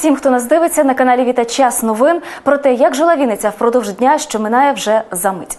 всім, хто нас дивиться на каналі Віта Час новин про те, як жила Вінниця впродовж дня, що минає вже за мить.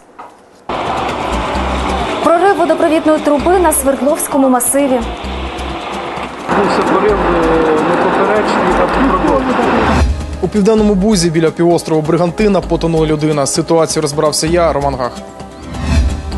Прорив водопровідної труби на Свердловському масиві. Був сотворив непоперечний та продовжений. У південному бузі біля півострову Бригантина потонула людина. З ситуацією розбирався я, Роман Гах.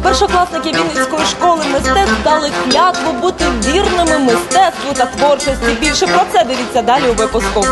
Першокласники Вінницької школи мистецтв дали клятву бути вірними мистецтву та творчості. Більше про це дивіться далі у випуску.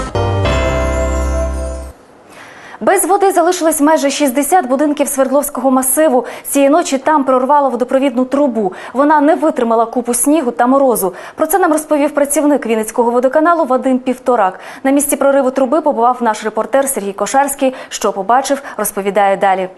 Без води залишилось майже 60 будинків Свердловського масиву. Цієї ночі там прорвало водопровідну трубу. Вона не витримала купу снігу та морозу. Про це нам розповів працівник Вінницького водоканалу Вадим Півторак. На місці прориву труби побував наш репортер Сергій Кошарський. Що побачив, розповідає далі.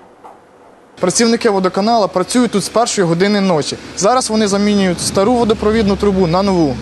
Працівники водоканала працюють тут з першої години ночі. Зараз вони замінюють стару водопровідну трубу на нову.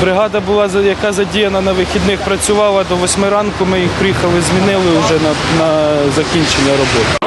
Бригада була яка задіяна на вихідних, працювала до восьми ранку. Ми їх приїхали, змінили вже на, на закінчення роботи.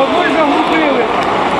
Одну загубили.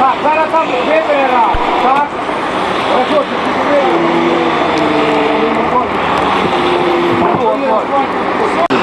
Так, зараз там вибере раз. Так. Ось ось,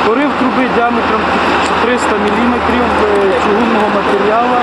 Порив труби діаметром 300 мм чугунного матеріалу.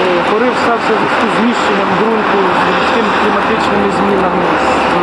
Е, Порив стався в зв'язку з зміщенням ґрунту з різкими кліматичними змінами,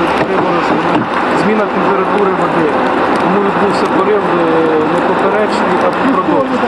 з приморозками, зміна температури води. Тому відбувся порив не непоперечний та продовжений.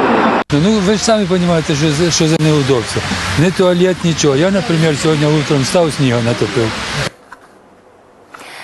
Ну, ви ж самі розумієте, що, за- що за неудобство. Не туалет, нічого. Я, наприклад, сьогодні утром став снігу натопив.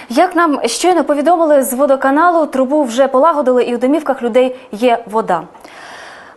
Як нам щойно повідомили з водоканалу, трубу вже полагодили, і у домівках людей є вода.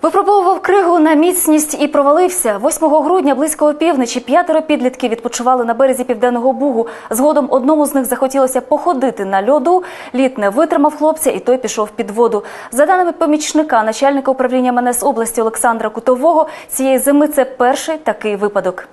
Випробовував кригу на міцність і провалився. 8 грудня близько опівночі п'ятеро підлітків відпочивали на березі південного бугу. Згодом одному з них захотілося походити на льоду. Лід не витримав хлопця, і той пішов під воду. За даними помічника начальника управління МНС області Олександра Кутового, цієї зими це перший такий випадок.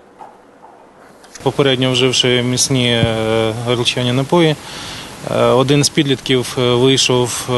попередньо вживши міцні е, горілчані напої. Е, Один з підлітків е, вийшов е,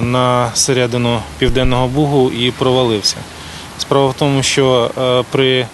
на середину південного бугу і провалився. Справа в тому, що при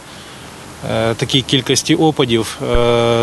такій кількості опадів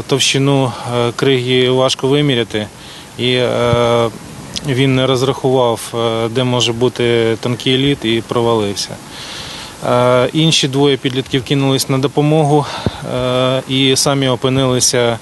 товщину криги важко виміряти, і він не розрахував, де може бути тонкий лід, і провалився. Інші двоє підлітків кинулись на допомогу і самі опинилися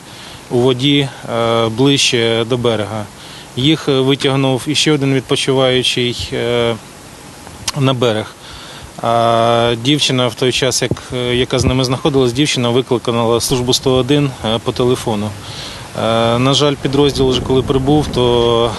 у воді е, ближче до берега. Їх е, витягнув іще один відпочиваючий е, на берег. А дівчина в той час, як, яка з ними знаходилась, дівчина викликала службу 101 е, по телефону. На жаль, підрозділ вже коли прибув, то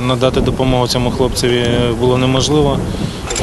надати допомогу цьому хлопцеві було неможливо.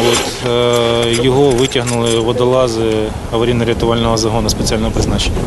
От, його витягнули водолази аварійно-рятувального загону спеціального призначення.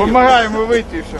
Помагаємо вийти все.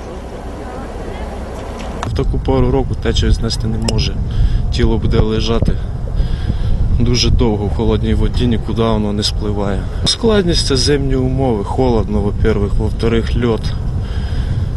В таку пору року течію знести не може. Тіло буде лежати дуже довго в холодній воді, нікуди воно не спливає. Складність це зимні умови, холодно, во-первых, во-вторых, льот,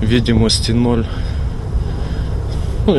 відомості ноль. Ну,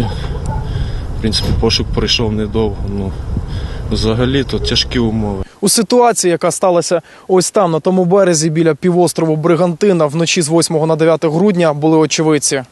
в принципі, пошук пройшов недовго. Ну, взагалі то тяжкі умови. У ситуації, яка сталася ось там, на тому березі біля півострову Бригантина, вночі з 8 на 9 грудня були очевидці.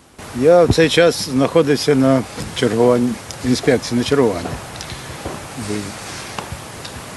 Я в цей час знаходився на чергуванні інспекції на чергуванні.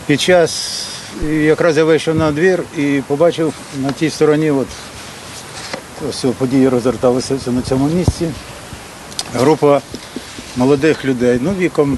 Під час якраз я вийшов на двір і побачив на тій стороні, от ось події розгорталися на цьому місці. Група молодих людей, ну віком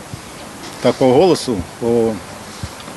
такого голосу по,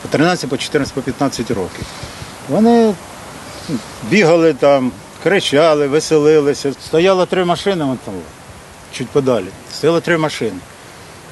по 13, по 14, по 15 років. Вони бігали там, кричали, веселилися. Стояло три машини вон там, чуть подалі. Стояло три машини.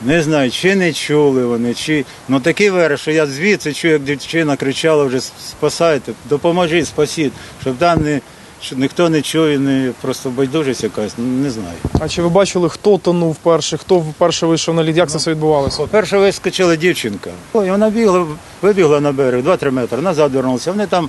Не знаю, чи не чули вони, чи. Ну такий вери, що я звідси чую, як дівчина кричала вже спасайте, допоможіть, спасіть, щоб там не, що ніхто не чує, не просто байдужість якась, ну, не знаю. А чи ви бачили, хто тонув перший, хто вперше вийшов на лід? Як це все відбувалося? Перша вискочила дівчинка. Ой, вона бігла, вибігла на берег 2-3 метри, назад вернулася. Вони там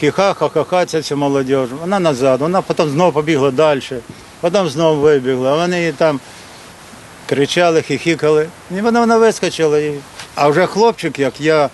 хіха, ха-ха-ха, ця вся молодь. Вона назад, вона потім знову побігла далі, потім знову вибігла. Вони її там кричали, хихікали. І вона, вона вискочила. І... А вже хлопчик, як я,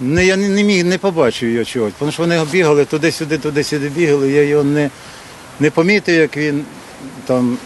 не, я не, не міг, не побачив його чогось, тому що вони бігали туди-сюди, туди-сюди бігали, я його не, не помітив, як він там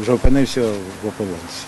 вже опинився в ополонці.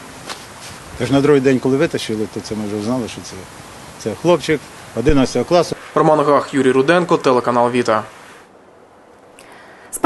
Тож на другий день, коли витащили, то це ми вже знали, що це, це хлопчик 11 класу. Роман Гах, Юрій Руденко, телеканал Віта.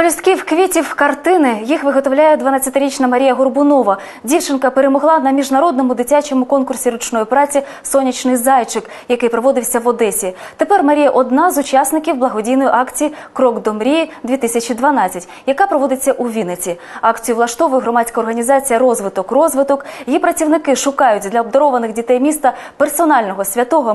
Пелюстків квітів картини їх виготовляє 12-річна Марія Горбунова. Дівчинка перемогла на міжнародному дитячому конкурсі ручної праці Сонячний зайчик, який проводився в Одесі. Тепер Марія одна з учасників благодійної акції Крок до мрії 2012 яка проводиться у Вінниці. Акцію влаштовує громадська організація Розвиток розвиток. Її працівники шукають для обдарованих дітей міста персонального святого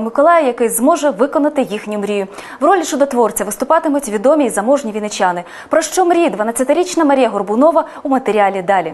Миколая, який зможе виконати їхню мрію. В ролі чудотворця виступатимуть відомі і заможні вінничани. Про що мріє 12-річна Марія Горбунова у матеріалі далі.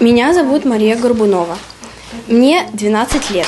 Меня зовут Мария Горбунова. Мне 12 лет.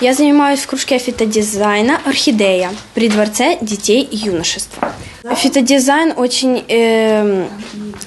Я занимаюсь в кружке фитодизайна «Орхидея» при Дворце детей и юношества. Фитодизайн очень эм,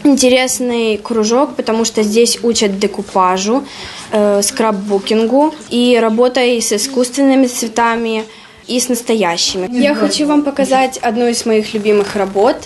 интересный кружок, потому что здесь учат декупажу, э, скраббукингу и работой с искусственными цветами и с настоящими. Я хочу вам показать одну из моих любимых работ.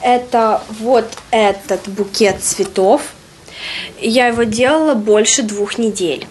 Это вот этот букет цветов. Я его делала больше двух недель.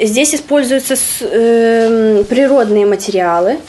Здесь используются эм, природные материалы,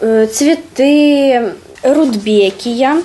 э, цветы рудбекия,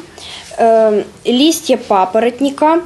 эм, листья папоротника,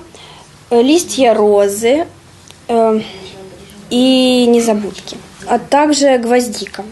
э, листья розы эм, и незабудки, а также гвоздика.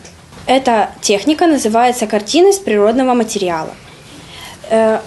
Эта техника называется картина из природного материала. Э,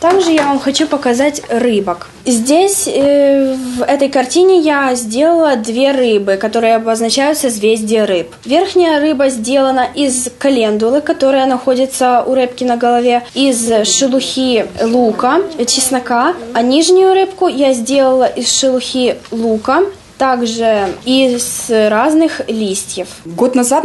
также я вам хочу показать рыбок. Здесь э, в этой картине я сделала две рыбы, которые обозначают созвездие рыб. Верхняя рыба сделана из календулы, которая находится у рыбки на голове, из шелухи лука, э, чеснока, а нижнюю рыбку я сделала из шелухи лука, также из разных листьев. Год назад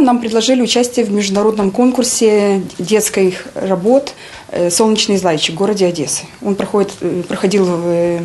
нам предложили участие в международном конкурсе детских работ э, «Солнечный зайчик» в городе Одессы. Он проходит, э, проходил в, э,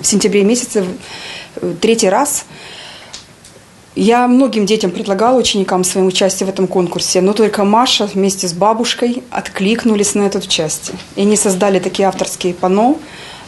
в сентябре месяце третий раз. Я многим детям предлагала ученикам своим участие в этом конкурсе, но только Маша вместе с бабушкой откликнулись на это участие. И они создали такие авторские панно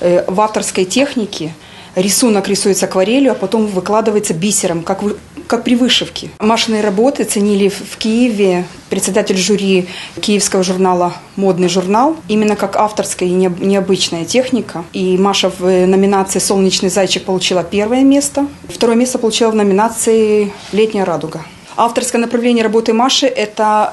в авторской технике. Рисунок рисуется акварелью, а потом выкладывается бисером, как, вы- как при вышивке. Машиные работы ценили в в Киеве председатель жюри киевского журнала «Модный журнал» именно как авторская и необ- необычная техника. И Маша в э, номинации «Солнечный зайчик» получила первое место. Второе место получила в номинации «Летняя радуга». Авторское направление работы Маши – это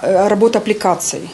э, работа аппликацией.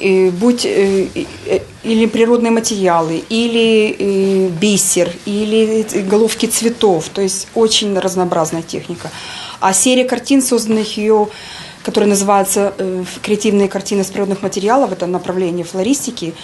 И будь э, э, или природные материалы, или э, бисер, или э, головки цветов, то есть очень разнообразная техника. А серия картин, созданных ее, которая называется э, «Креативные картины из природных материалов», это направление флористики,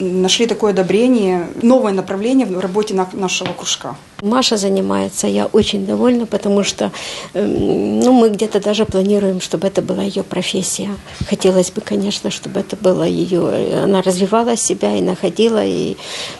м, нашли такое одобрение, новое направление в работе на- нашего кружка. Маша занимается, я очень довольна, потому что эм, ну, мы где-то даже планируем, чтобы это была ее профессия. Хотелось бы, конечно, чтобы это было ее, э, она развивала себя и находила, и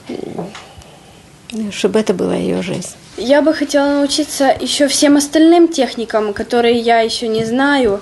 м, чтобы это была ее жизнь. Я бы хотела научиться еще всем остальным техникам, которые я еще не знаю,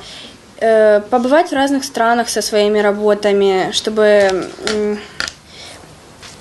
э, побывать в разных странах со своими работами, чтобы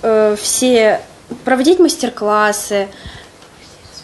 э, все проводить мастер-классы.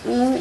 Ну,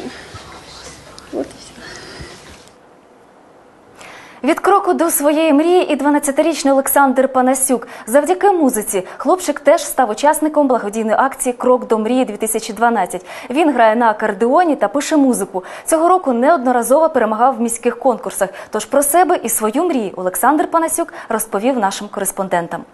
Від кроку до своєї мрії і 12-річний Олександр Панасюк. Завдяки музиці хлопчик теж став учасником благодійної акції Крок до мрії 2012 Він грає на акордеоні та пише музику. Цього року неодноразово перемагав в міських конкурсах. Тож про себе і свою мрію Олександр Панасюк розповів нашим кореспондентам.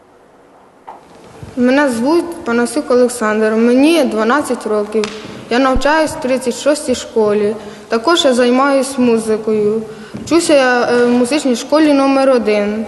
Мене звуть Панасюк Олександр, мені 12 років. Я навчаюсь в 36-й школі. Також я займаюся музикою. Вчуся я е, в музичній школі номер 1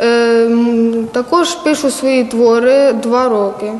Е, Також пишу свої твори два роки.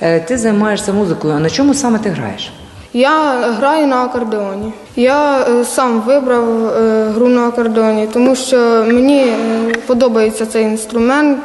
Е, Ти займаєшся музикою, а на чому саме ти граєш? Я граю на акордеоні. Я сам вибрав гру на акордеоні, тому що мені подобається цей інструмент.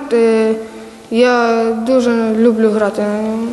Я дуже люблю грати на ньому.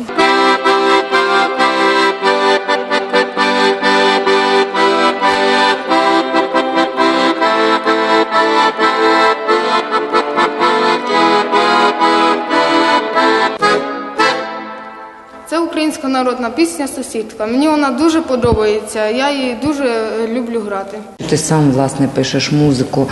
Українська народна пісня Сусідка. Мені вона дуже подобається. Я її дуже е, люблю грати. Ти сам власне пишеш музику.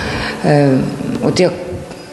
Е, От як,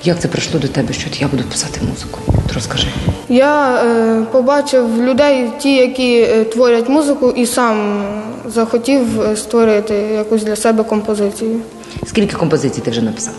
як це прийшло до тебе, що я буду писати музику? От розкажи. Я е, побачив людей, ті, які е, творять музику, і сам захотів створити якусь для себе композицію. Скільки композицій ти вже написав?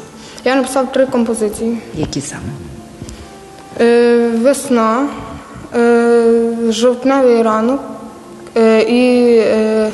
Я написав три композиції: Які саме? е, Весна, Жовтневий ранок е, і е,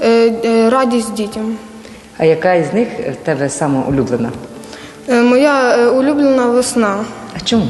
е, е, Радість дітям. А яка із них в тебе сама улюблена? Е, Моя е, улюблена весна. А чому?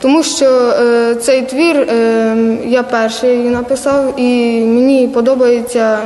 Тому що е, цей твір е, я перший написав, і мені подобається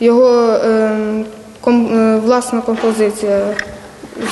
його е, ком, е, власна композиція.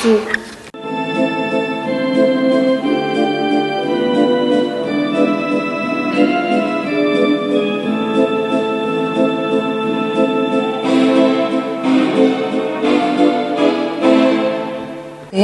Звук.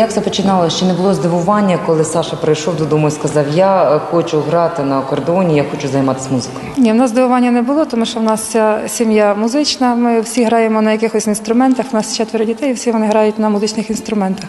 Як це починалося? Чи не було здивування, коли Саша прийшов додому і сказав: Я е, хочу грати на акордеоні, я хочу займатися музикою? Ні, в нас здивування не було, тому що в нас вся сім'я музична. Ми всі граємо на якихось інструментах. У нас четверо дітей, і всі вони грають на музичних інструментах.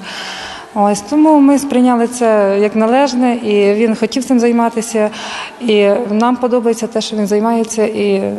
Ось тому ми сприйняли це як належне, і він хотів цим займатися. І нам подобається те, що він займається, і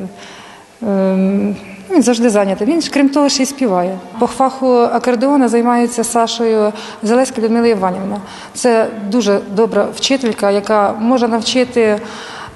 ем, він завжди зайнятий. Він ж, крім того, ще й співає. По фаху акордеона займається Сашою Зелеська Людмила Іванівна. Це дуже добра вчителька, яка може навчити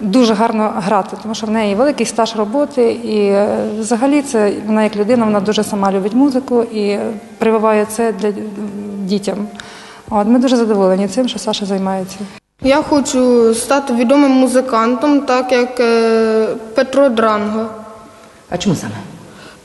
дуже гарно грати, тому що в неї великий стаж роботи, і е, взагалі це вона як людина, вона дуже сама любить музику і прививає це для дітям. От ми дуже задоволені цим, що Саша займається. Я хочу стати відомим музикантом, так як е, Петро Дранго. А чому саме?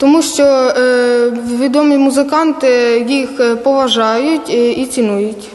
Тому що е, відомі музиканти їх е, поважають е, і цінують.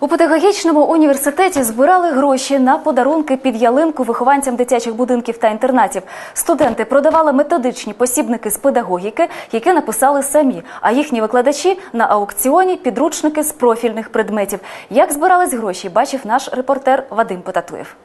У педагогічному університеті збирали гроші на подарунки під ялинку вихованцям дитячих будинків та інтернатів. Студенти продавали методичні посібники з педагогіки, які написали самі. А їхні викладачі на аукціоні підручники з профільних предметів. Як збирались гроші, бачив наш репортер Вадим Потатуєв.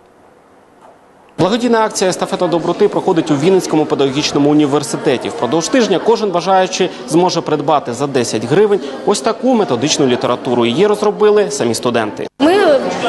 Благодійна акція Естафета доброти проходить у Вінницькому педагогічному університеті. Впродовж тижня кожен бажаючий зможе придбати за 10 гривень ось таку методичну літературу. Її розробили самі студенти. Ми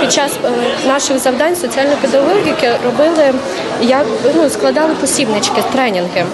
під час е, наших завдань соціальної педагогіки робили як ну, складали посібнички, тренінги.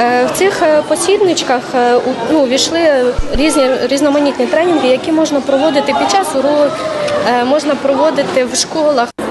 Е, В цих е, посібничках ну, війшли різні різноманітні тренінги, які можна проводити під час уроку, е, можна проводити в школах. –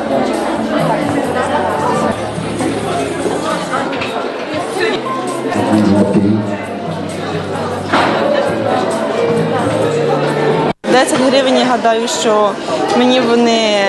10 гривень, я гадаю, що мені вони,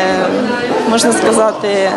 можна сказати,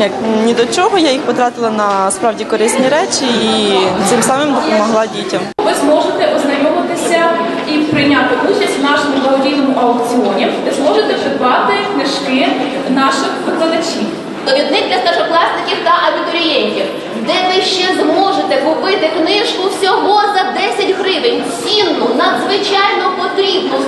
як ні до чого. Я їх потратила на справді корисні речі і цим самим допомогла дітям. Ви зможете ознайомитися і прийняти участь в нашому благодійному аукціоні, де зможете придбати книжки наших викладачів. Довідник для старшокласників та абітурієнтів, де ви ще зможете купити книжку всього за 10 гривень, цінну, надзвичайно потрібну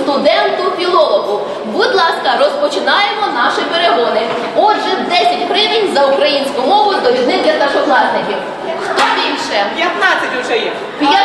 студенту-філологу. Будь ласка, розпочинаємо наші перегони. Отже, 10 гривень за українську мову довідник для старшокласників. Хто більше? 15 вже є. 15,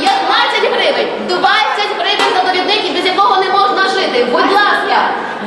15 гривень, 20 гривень за довідник, без якого не можна жити. Будь ласка,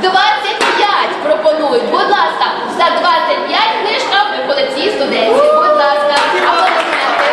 25 пропонують. Будь ласка, за 25 книжка в колекції студентів. Будь ласка, аплодисменти.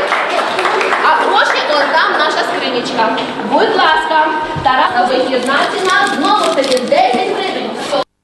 А гроші он там наша скринічка. Будь ласка, Тарас, вихідна ціна, знову таки 10 гривень.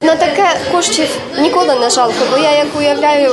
На таке коштів ніколи не жалко, бо я як уявляю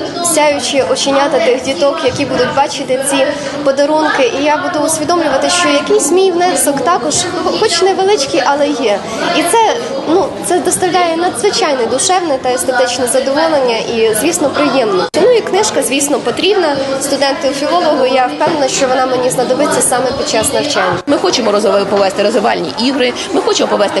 сяючі оченята тих діток, які будуть бачити ці подарунки, і я буду усвідомлювати, що якийсь мій внесок також, хоч невеличкий, але є. І це ну це доставляє надзвичайне душевне та естетичне задоволення і, звісно, приємно. Ну і книжка, звісно, потрібна студенту філологу. Я впевнена, що вона мені знадобиться саме під час навчання. Ми хочемо повести розвивальні ігри. Ми хочемо повести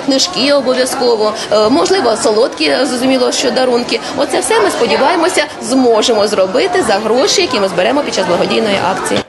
книжки обов'язково. е, Можливо, солодкі зрозуміло, що дарунки. Оце все ми сподіваємося зможемо зробити за гроші, які ми зберемо під час благодійної акції.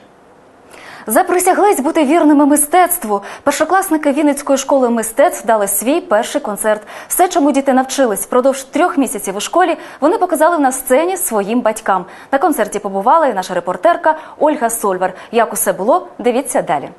Заприсяглись бути вірними мистецтву. Першокласники Вінницької школи мистецтв дали свій перший концерт. Все, чому діти навчились впродовж трьох місяців у школі, вони показали на сцені своїм батькам. На концерті побувала і наша репортерка Ольга Сольвар. Як усе було, дивіться далі.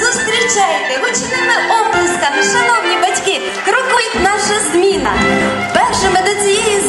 Зустрічайте гучними оплесками, шановні батьки, крокують наша зміна. Першими до цієї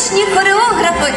учні хореографи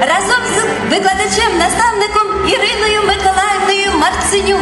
разом з викладачем, наставником Іриною Миколаївною Марценюк.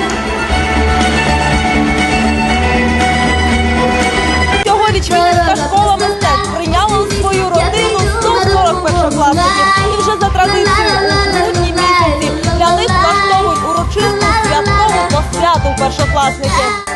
Цьогоріч Вінницька школа мистецтв прийняла у свою родину 140 першокласників. І вже за традицією у грудні місяці для них влаштовують урочисту святкову посвяту першокласників.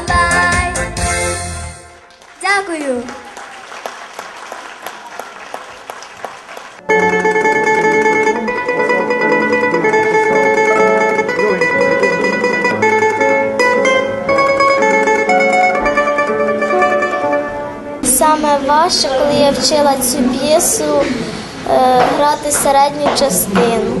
Важче, коли я вчила цю п'єсу е, грати середню частину.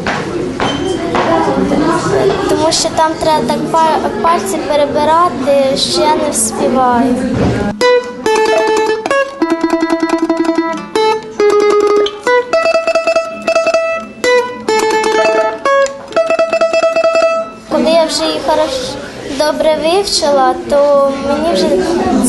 Тому що там треба так па- пальці перебирати, що я не вспіваю. Коли я вже її добре вивчила, то мені вже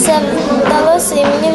це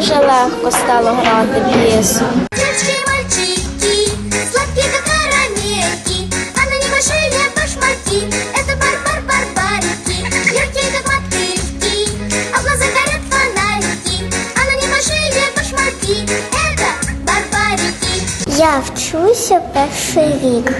вдалося і мені вже легко стало грати п'єсу. Девочки и мальчики, сладкие как карамельки, а на небольшие башмаки, это бар-бар-барбарики, яркие как мотыльки, а в глазах горят фонарики, а на небольшие башмаки, это барбарики. Я вчуся перший рік.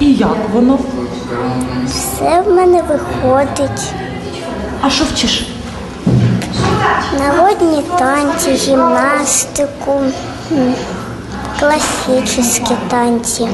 І як воно? Все в мене виходить. А що вчиш? Народні танці, гімнастику, м, классические танцы.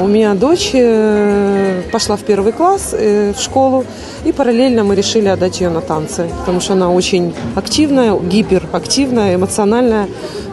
У меня дочь э, пошла в первый класс э, в школу, и параллельно мы решили отдать ее на танцы, потому что она очень активная, гиперактивная, эмоциональная,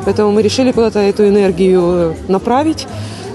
поэтому мы решили куда-то эту энергию э, направить,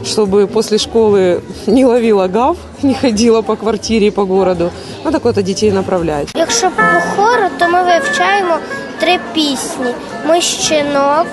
чтобы после школы не ловила гав, не ходила по квартире и по городу, надо куда-то детей направлять. Якщо по хору, то ми вивчаємо три пісні: Мощинок,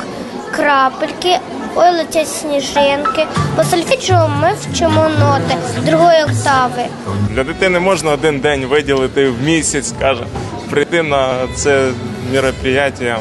крапельки, ой летять сніжинки. По сольфеджіо ми вчимо ноти другої октави. Для дитини можна один день виділити в місяць, каже, прийти на це мероприятие.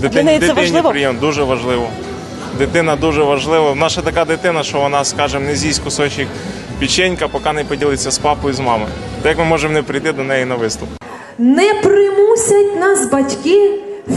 Дитині, неї це дитині важливо? прийом дуже важливо. Дитина дуже важлива. Наша така дитина, що вона, скажімо, не з'їсть кусочок печенька, поки не поділиться з папою і з мамою. Так як ми можемо не прийти до неї на виступ? Не примусять нас батьки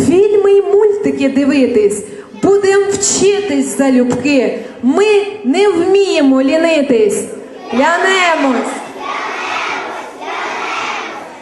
фільми й мультики дивитись. Будем вчитись залюбки. Ми не вміємо лінитись. Лянемось.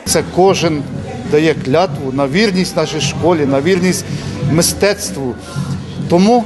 Це кожен дає клятву на вірність нашій школі, на вірність мистецтву. Тому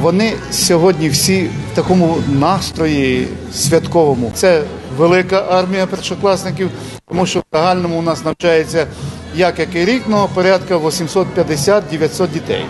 вони сьогодні всі в такому настрої святковому. Це велика армія першокласників, тому що в загальному у нас навчається як який рік, ну, порядка 850-900 дітей.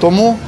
Тому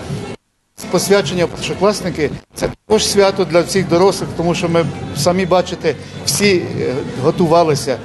посвячення першокласники це також свято для всіх дорослих, тому що ми самі бачите, всі е, готувалися.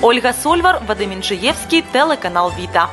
Ольга Сольвар, Вадим Інжиєвський, телеканал Віта.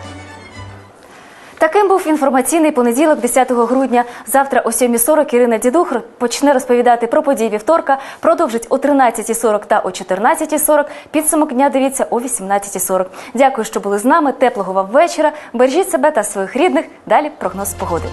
Таким був інформаційний понеділок, 10 грудня. Завтра о 7.40 Ірина Дідух почне розповідати про події вівторка. Продовжить о 13.40 та о 14.40. Підсумок дня дивіться о 18.40. Дякую, що були з нами. Теплого вам вечора. Бережіть себе та своїх рідних. Далі прогноз погоди.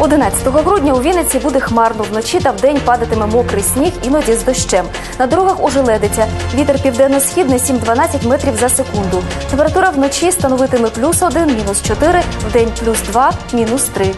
11 грудня у Вінниці буде хмарно. Вночі та вдень падатиме мокрий сніг, іноді з дощем. На дорогах ожеледиться. Вітер південно-східний 7-12 метрів за секунду. Температура вночі становитиме плюс 1, мінус 4, вдень плюс 2, мінус 3.